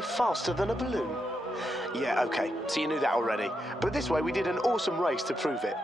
faster than a balloon. Yeah, okay, so you knew that already. But this way we did an awesome race to prove it.